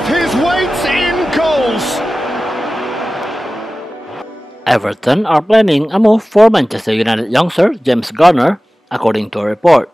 worth his weight in goals. Everton are planning a move for Manchester United youngster James Garner, according to a report.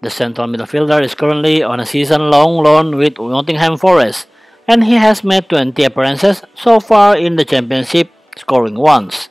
The central midfielder is currently on a season-long loan with Nottingham Forest, and he has made 20 appearances so far in the championship, scoring once.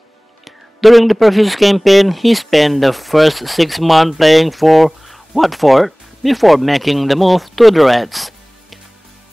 During the previous campaign, he spent the first six months playing for Watford before making the move to the Reds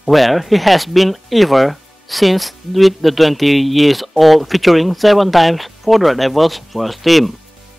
where he has been ever since with the 20 years old featuring 7 times for the Devils first team.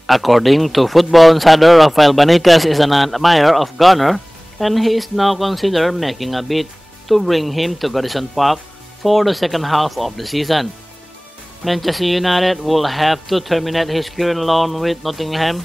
According to Football Insider, Rafael Benitez is an admirer of Garner and he is now considering making a bid to bring him to Goodison Park for the second half of the season. Manchester United will have to terminate his current loan with Nottingham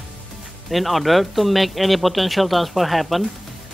in order to make any potential transfer happen,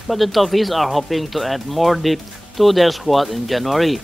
but the Toffees are hoping to add more depth to their squad in January.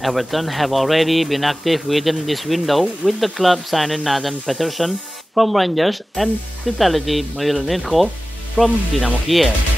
Everton have already been active within this window with the club signing Nathan Patterson from Rangers and Vitaly Mykolenko from Dynamo Kiev.